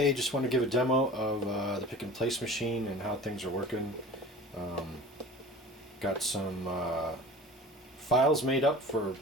Hey, just want to give a demo of uh, the pick and place machine and how things are working. Um, got some uh, files made up for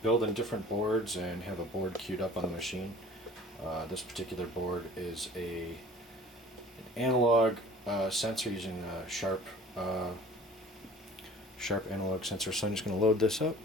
building different boards and have a board queued up on the machine. Uh, this particular board is a an analog uh, sensor using a sharp uh, sharp analog sensor. So I'm just going to load this up.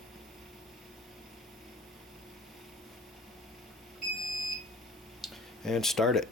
And start it.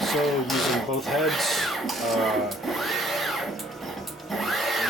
So using both heads, uh,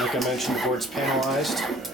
like I mentioned, the board's panelized.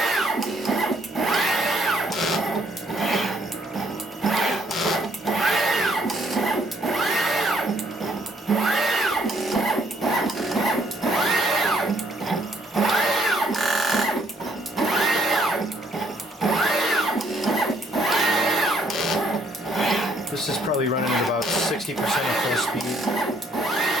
60% of full speed.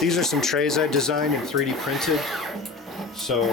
These are some trays I designed and 3D printed. So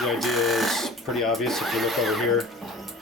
the idea is pretty obvious if you look over here.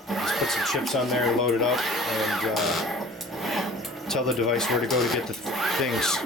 Just put some chips on there, load it up, and uh, tell the device where to go to get the th- things.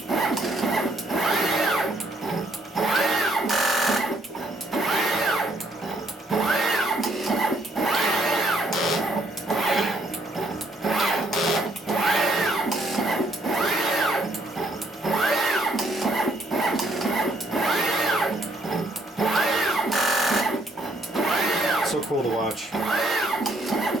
Cool to watch.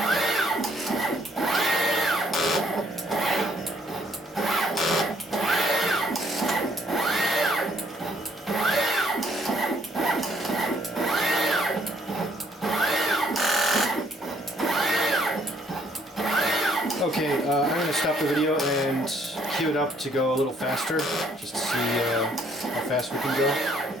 I'm gonna stop the video and queue it up to go a little faster, just to see uh, how fast we can go.